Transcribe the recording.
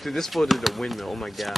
Dude, this floated a windmill. Oh my gosh.